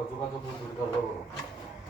বলো যোগাযোগ হলো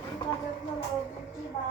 যোগাযোগ হলো দুটি বা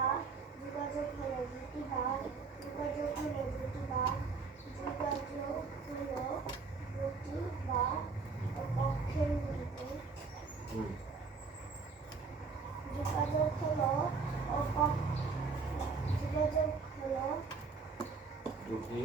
যোগাযোগ হলো দুটি বা যোগাযোগ হলো দুটি বা যোগাযোগ হলো দুটি বা পক্ষের মধ্যে যোগাযোগ হলো যোগাযোগ হলো দুটি।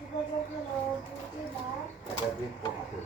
যোগাযোগ হলো দুটি বা একাধিক পক্ষে।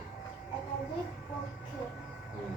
একাধিক পক্ষে।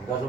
দরজা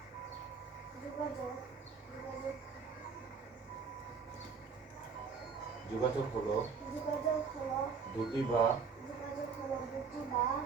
যোগাযোগ হলো দুটি বা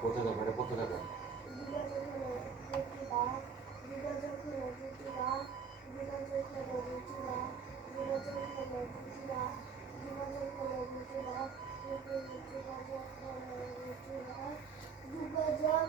কোথায় যাবে এটা কোথায় যাবে যোগাযোগ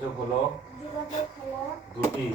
যোগাযোগ হলো দুটি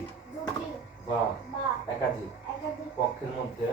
বা একাধিক পক্ষের মধ্যে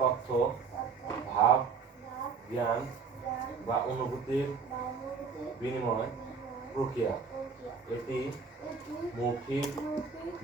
তথ্য ভাব জ্ঞান বা অনুভূতির বিনিময় প্রক্রিয়া। এটি মৌখিক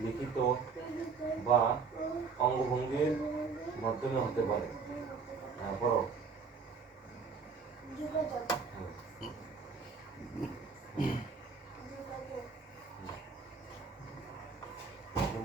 লিখিত বা অঙ্গভঙ্গির মাধ্যমে হতে পারে। তারপর বড় Mm-hmm.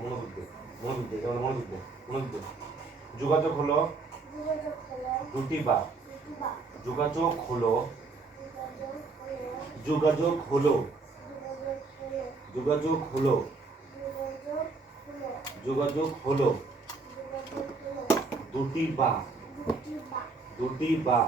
মনোযোগ দে মনোযোগ দে দে। যোগাযোগ হলো দুটি বা। যোগাযোগ হলো যোগাযোগ হলো যোগাযোগ হলো যোগাযোগ হলো, দুটি বা। দুটি বা।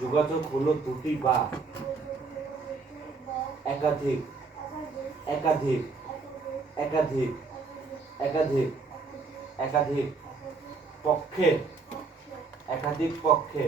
যোগাযোগ হলো দুটি বা। একাধিক একাধিক একাধিক। একাধিক একাধিক পক্ষে একাধিক পক্ষে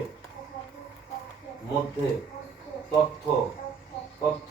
মধ্যে তথ্য তথ্য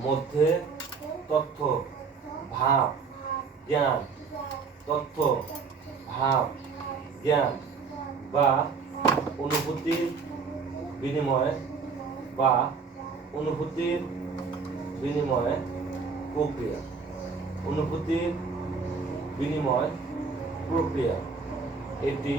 মধ্যে তথ্য, ভাব, জ্ঞান, তথ্য, ভাব, জ্ঞান বা অনুভূতির বিনিময়ে বা অনুভূতির বিনিময়ে প্রক্রিয়া, অনুভূতির বিনিময় প্রক্রিয়া। এটি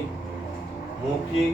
মৌখিক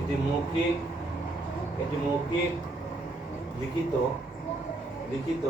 এটি মৌখিক এটি মৌখিক, লিখিত লিখিত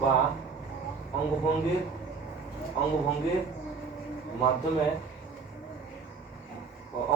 বা অঙ্গভঙ্গির অঙ্গভঙ্গির মাধ্যমে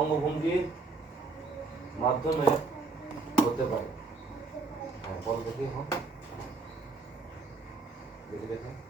অঙ্গভঙ্গির মাধ্যমে হতে পারে। হ্যাঁ বল দেখি হ্যাঁ। দেখি দেখি।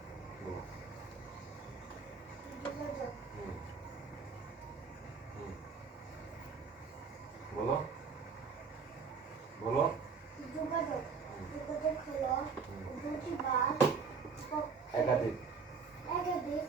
জ্ঞান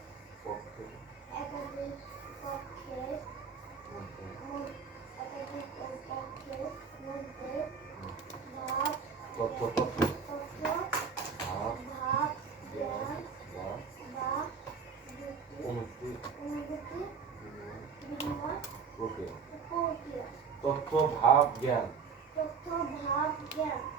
তথ্য ভাব জ্ঞান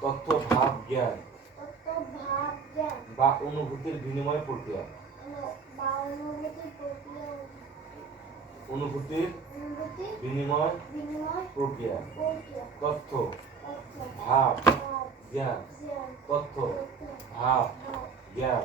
তথ্য ভাব জ্ঞান। বা অনুভূতির বিনিময় প্রক্রিয়া। অনুভূতির বিনিময় প্রক্রিয়া তথ্য ভাব জ্ঞান তথ্য ভাব জ্ঞান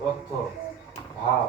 তথ্য ভাব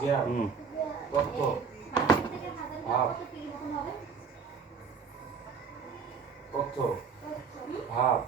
জ্ঞান তথ্য ভাব তথ্য ভাব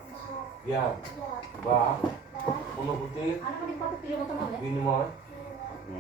জ্ঞান বা বা অনুভূতির বিনিময়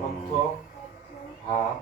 তথ্য ভাব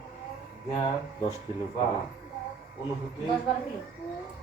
জ্ঞান দশ কিলো বা কিলো।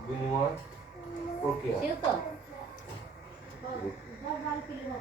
বিনিময় প্রক্রিয়া।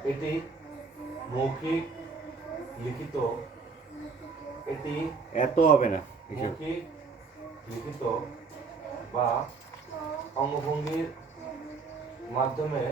এটি মৌখিক লিখিত এটি এত হবে না মৌখিক লিখিত বা অঙ্গভঙ্গির মাধ্যমে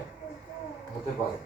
হতে পারে।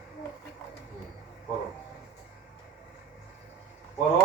করো। করো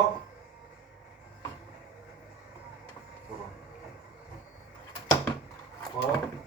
করো একটু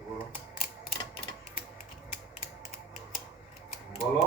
করো। বলো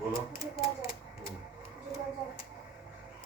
বলো যোগাযোগ হুম, যোগাযোগ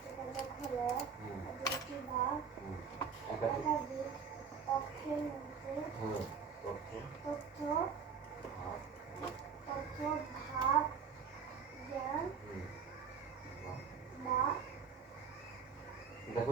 যোগাযোগ হলো হুম, দুটি বা হুম। একাধিক একাধিক পক্ষের মধ্যে হুম, তথ্য তথ্য ভাব তথ্য ভাব জ্ঞান হুম, বাহ। বা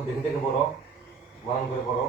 দেখো দেখে পড়ো বানান করে পড়ো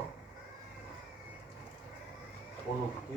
অনুভূতি।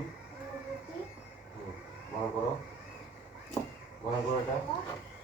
বানান করো। বানান করো এটা। বা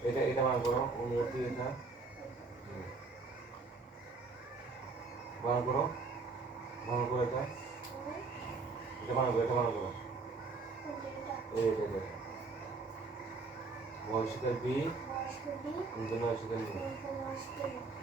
এটা এটা বানান করো। অনুভূতি এটা। বানান করো। বানান করো এটা। এটা বানান করো এটা বানান করো। এটা এটা বয়স্কের বি। বয়স্কটি ইন্টারন্যাশনাল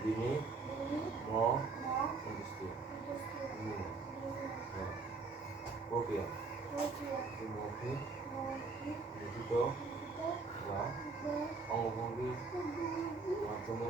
বিনি বিনি ম ম সন্তুষ্টি উপস্থিত হুম বিনি হ্যাঁ প্রক্রিয়া মৌখিক লিখিত বা অঙ্গভঙ্গির মাধ্যমে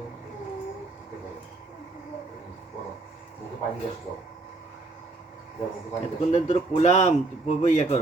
হতে পারে মুখে পানি যা মুখে পানি ধরে তোর কোলাম তুই ইয়ে কর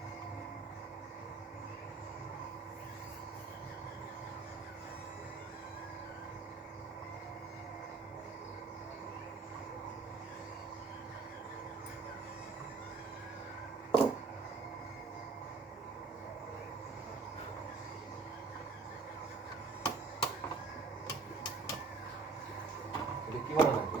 এটা কি বলে নাকি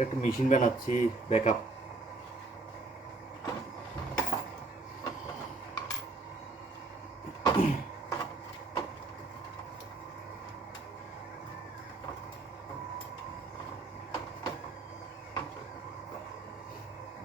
একটা মেশিন বানাচ্ছি ব্যাকআপ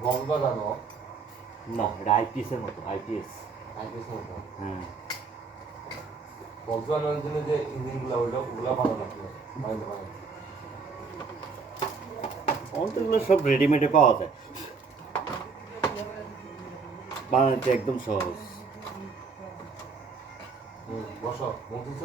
বল বাজানো না এটা আইপিএস এর মতো আইপিএস আইপিএস এর মতো? হ্যাঁ। বল বাজানোর জন্য যে ইঞ্জিনগুলো ওইটা ওগুলো বানানো বানাতে অন্তগুলো সব রেডিমেডে পাওয়া যায়। বানাতে একদম সহজ। হুম বসো বলতেছ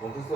বলতেছ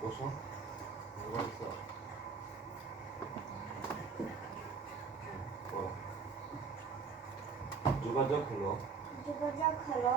বসো বসো। যোগাযোগ হলো। যোগাযোগ হলো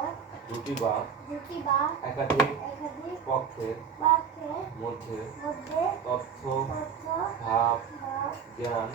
দুটি বা দুটি বা একাধিক একাধিক পক্ষের বাক্যের মধ্যে তথ্য ভাব জ্ঞান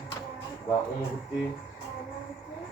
বা অনুভূতি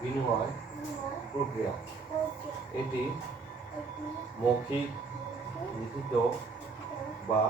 বিনিময় প্রক্রিয়া। এটি মৌখিক লিখিত বা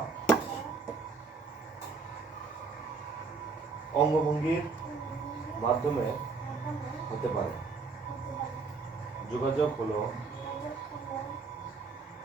অঙ্গভঙ্গির মাধ্যমে হতে পারে। যোগাযোগ হলো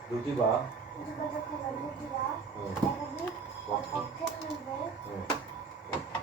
দুটি বা যোগাযোগ হলো দুটি বা হুম, একাধিক পক্ষের মধ্যে হুম,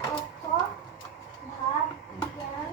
তথ্য ভাব জ্ঞান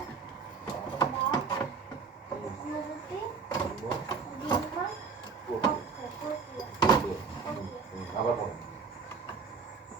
বা হুম, অনুভূতি হুম, বিনিময় প্রক্রিয়া, প্রক্রিয়া প্রক্রিয়া। হুম, হুম, আবার পড়ো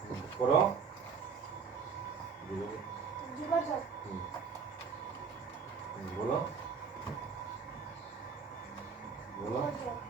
হুম, করো যোগাযোগ হুম, হুম, বলো যোগাযোগ হলো যোগাযোগ হলো যোগাযোগ হলো যোগাযোগ হলো হ্যাঁ বলো যোগাযোগ হলো হুম, দুটি বা হুম, একাধিক হুম, পক্ষের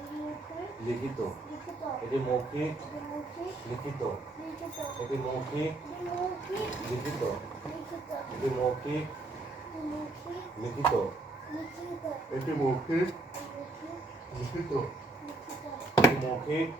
লিখিত। এটি মৌখিক। লিখিত। এটি মৌখিক। লিখিত। এটি মৌখিক। লিখিত। এটি মৌখিক। লিখিত। এটি মৌখিক।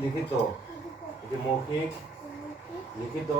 লিখিত। এটি মৌখিক। লিখিত।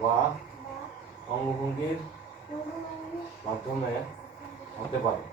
বা অঙ্গভঙ্গির মাধ্যমে হতে পারে।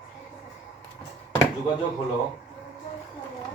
যোগাযোগ হলো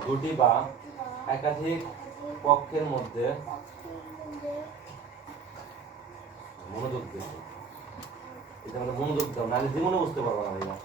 দুটি বা একাধিক পক্ষের মধ্যে মনোযোগ দিতে এটা আমাদের মনোযোগ দাও, নাহলে জীবনে বুঝতে পারব না ভাইয়া।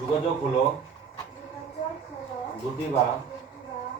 যোগাযোগ হলো দুটি বা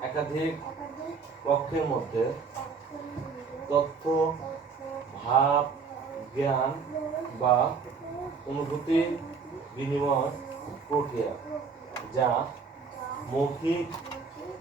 একাধিক পক্ষের মধ্যে তথ্য, ভাব, জ্ঞান বা অনুভূতি বিনিময় প্রক্রিয়া। যা মৌখিক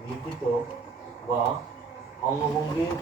লিখিত বা অঙ্গভঙ্গির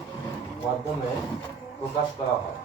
মাধ্যমে প্রকাশ করা হয়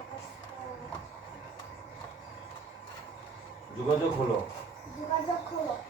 যোগাযোগ হলো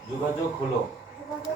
যোগাযোগ হলো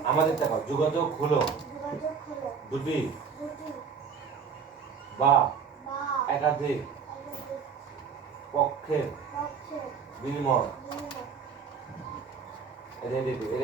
আমাদের দেখো যোগাযোগ হলো দুটি বা একাধিক পক্ষের বিনিময় এটা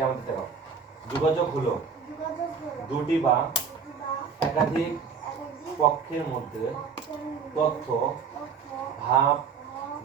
আমাদের দেখো যোগাযোগ হলো দুটি বা একাধিক পক্ষের মধ্যে তথ্য, ভাব,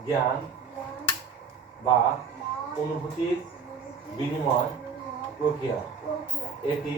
জ্ঞান বা অনুভূতির বিনিময় প্রক্রিয়া। এটি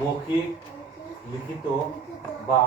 মৌখিক, লিখিত বা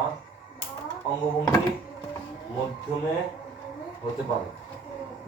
অঙ্গভঙ্গির মাধ্যমে হতে পারে।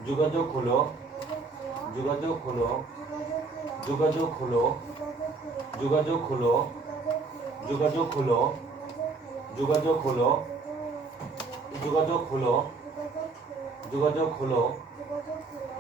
যোগাযোগ হলো যোগাযোগ হলো যোগাযোগ হলো যোগাযোগ হলো যোগাযোগ হলো যোগাযোগ হলো যোগাযোগ হলো যোগাযোগ হলো,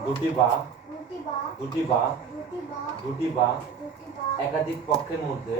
দুটি বা দুটি বা দুটি বা, একাধিক পক্ষের মধ্যে,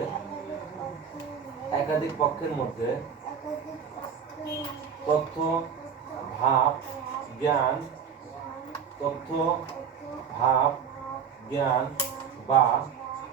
একাধিক পক্ষের মধ্যে তথ্য, ভাব, জ্ঞান, তথ্য, ভাব, জ্ঞান বা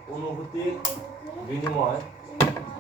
অনুভূতির বিনিময়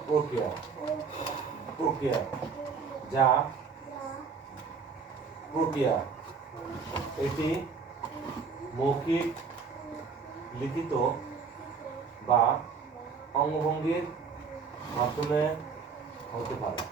প্রক্রিয়া প্রক্রিয়া যা প্রক্রিয়া। এটি মৌখিক লিখিত বা অঙ্গভঙ্গির মাধ্যমে হতে পারে।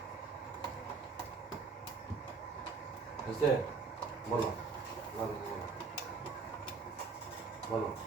বলো। বলো, বলো।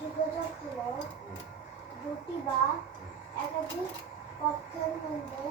যোগাযোগ হল দুটি বা একাধিক পক্ষের মধ্যে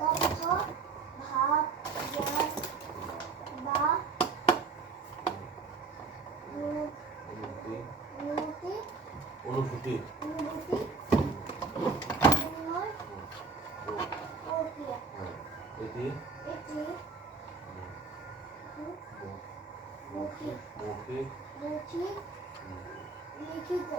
তথ্য ভাব জ্ঞান বা অনু- অনুভূতি অনুভূতি।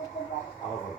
আবার বলো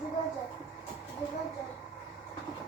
যোগাযোগ যোগাযোগ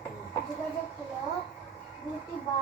হুম, যোগাযোগ হলো দুটি বা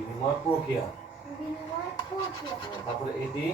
বিনিময় প্রক্রিয়া। তারপরে এটি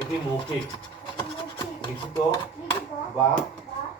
এটি মৌখিক। লিখিত বা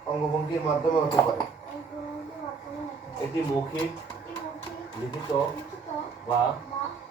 অঙ্গভঙ্গির মাধ্যমে হতে পারে। এটি মৌখিক লিখিত বা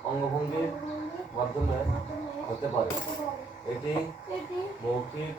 অঙ্গভঙ্গির মাধ্যমে হতে পারে। এটি মৌখিক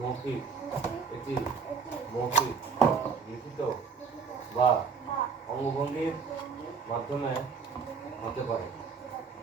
মৌখিক। এটি মৌখিক। লিখিত বা অঙ্গভঙ্গির মাধ্যমে হতে পারে।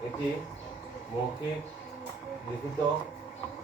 এটি মৌখিক, লিখিত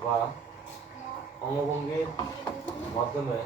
বা অঙ্গভঙ্গির মাধ্যমে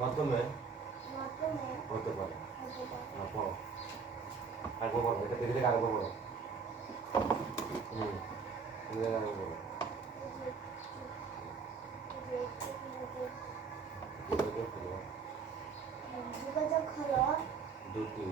মাধ্যমে হতে পারে। আরেকবার পড়ো। এটা আরেকবার পড়ো যোগাযোগ হলো যোগাযোগ হলো। দুটি।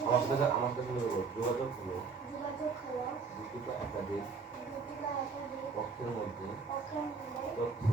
আমার সাথে আমার সাথে যোগাযোগ হলো। যোগাযোগ হলো। দুটি বা একাধিক দুটি বা একাধিক পক্ষের মধ্যে পক্ষের মধ্যে তথ্য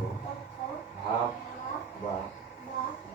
ভাব বা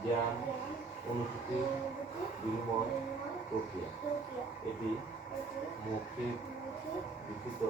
জ্ঞান অনুভূতি বিনিময় প্রক্রিয়া। এটি মৌখিক লিখিত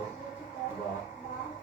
বা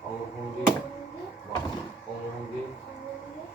অঙ্গভঙ্গি অঙ্গভঙ্গি অঙ্গভঙ্গির অঙ্গভঙ্গির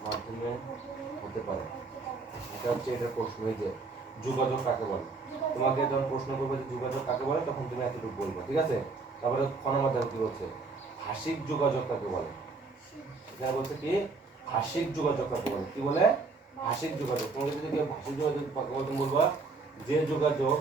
মাধ্যমে হতে পারে। এটা হচ্ছে এটার প্রশ্ন এই যে যোগাযোগ কাকে বলে? তোমাকে যখন প্রশ্ন করবে যে যোগাযোগ কাকে বলে তখন তুমি এতটুকু বলবে ঠিক আছে? তারপরে ক্ষণের মাধ্যমে কি বলছে। ভাষিক যোগাযোগ কাকে বলে? এখানে বলছে কি? ভাষিক যোগাযোগ কাকে বলে? কি বলে? ভাষিক যোগাযোগ। তোমাকে যদি কেউ ভাষিক যোগাযোগ কাকে বলে তুমি বলবা যে যোগাযোগ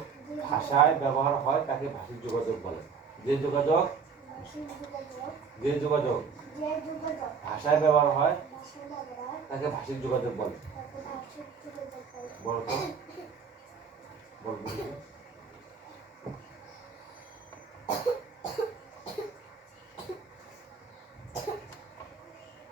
ভাষায় ব্যবহার হয় তাকে ভাষিক যোগাযোগ বলে। যে যোগাযোগ। যে যোগাযোগ? ভাষায় ব্যবহার হয় তাকে ভাষিক যোগাযোগ বলে। বলে।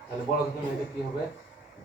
তাহলে বলো তো তুমি এটা কি হবে?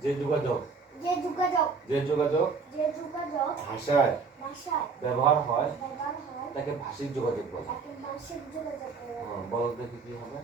যে যোগাযোগ যে যোগাযোগ যে যোগাযোগ যে যোগাযোগ ভাষায় ভাষায় ব্যবহার হয় ব্যবহার হয় তাকে ভাষিক যোগাযোগ বলে। তাকে ভাষিক যোগাযোগ বলে। বলো দেখি কি হবে।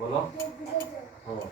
বলো। হ্যাঁ।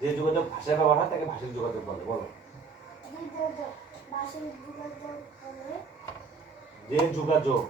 যে যোগাযোগ ভাষায় ব্যবহার হয়, তাকে ভাষিক যোগাযোগ বলে, বলো। যে যোগাযোগ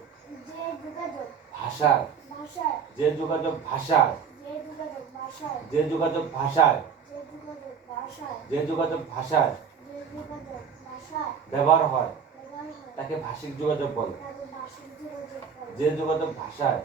বলে যে যোগাযোগ ভাষায়, যে যোগাযোগ ভাষায়, যে যোগাযোগ হয় ব্যবহার হয়। তাকে ভাষিক যোগাযোগ বলে। যে যোগাযোগ ভাষায়,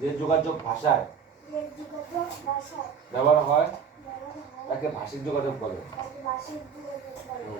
যে যোগাযোগ ভাষায় ব্যবহার হয়, তাকে ভাষিক যোগাযোগ বলে।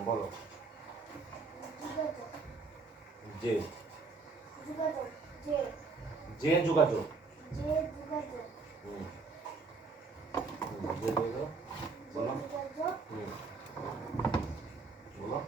বলে। যে। যে যোগাযোগ। যে যোগাযোগ। বলো। বলো।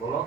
বলো।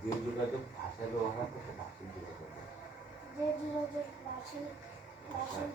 যে যোগাযোগ ভাষায় ব্যবহার তাকে ভাষিক যোগাযোগ। যে যোগাযোগ ভাষিক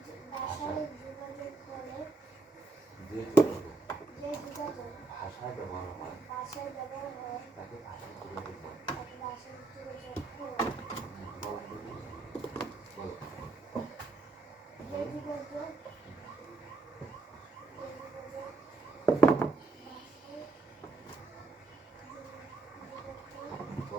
যে যোগাযোগ যোগাযোগ ব্যবহার হয়। তাকে ভাষিক যোগাযোগ বলে। বলো। যে যোগাযোগ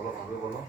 বলো ভাবে বলো।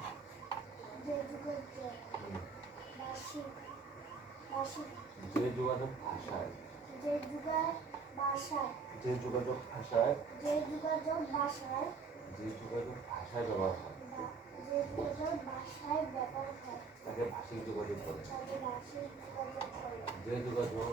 যে যোগাযোগ ভাষায় যে যোগাযোগ ভাষায়। যে যোগাযোগ ভাষায়। যে যোগাযোগ ভাষায় ব্যবহার হয়। তাকে ভাষিক যোগাযোগ বলে। যে যোগাযোগ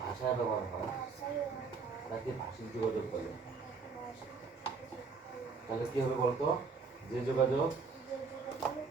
ভাষায় ব্যবহার হয়, তাকে ভাষিক যোগাযোগ বলে। তাহলে কি হবে বলতো? যে যোগাযোগ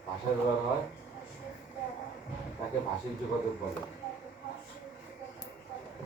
যোগাযোগ ব্যবহার হয়, তাকে ভাষিক যোগাযোগ বলে।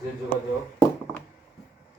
যে যোগাযোগ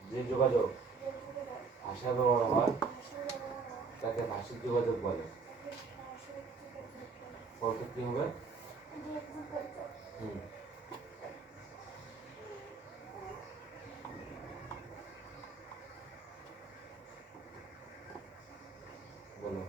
যে যোগাযোগ ভাষা ব্যবহার হয়, তাকে ভাষিক যোগাযোগ বলে। বলতো কি হবে? হুম যোগাযোগ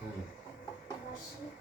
হুম ভাষিক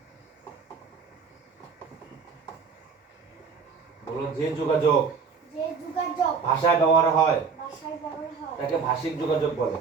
বলো যে যোগাযোগ যে যোগাযোগ ভাষায় ব্যবহার হয় ভাষায় ব্যবহার হয় তাকে ভাষিক যোগাযোগ বলে।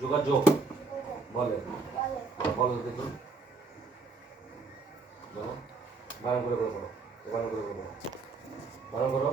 যোগাযোগ বলে। বলে। বলে। বলো দেখি। বারণ করে করে বলো। বারণ করে করে বলো। বারণ করো।